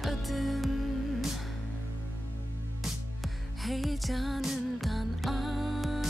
adım Heyecanından anladın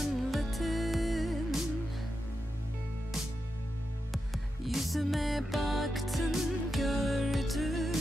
Yüzüme baktın gördün.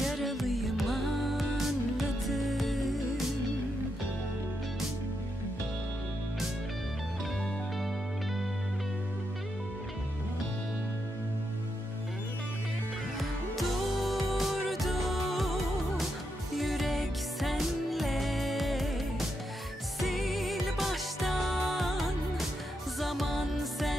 Yaralıyım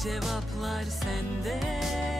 Cevaplar sende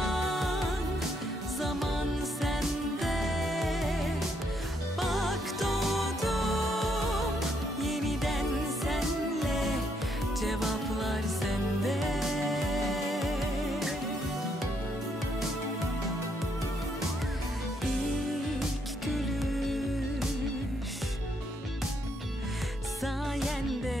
sayende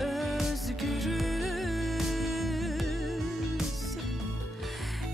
özgürüz.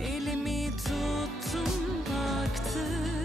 Elimi tuttun baktın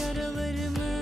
Yaralarımı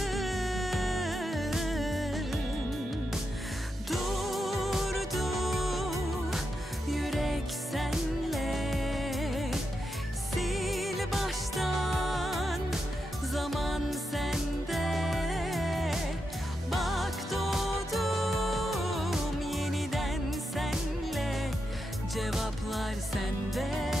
Cevaplar sende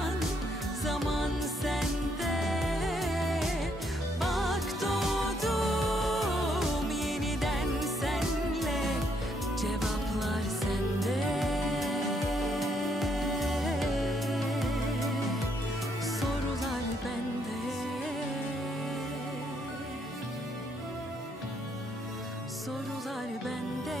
Sorular bende.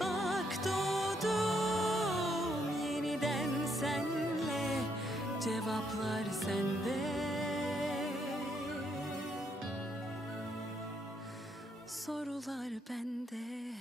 Bak doğdum yeniden senle Cevaplar sende. Sorular bende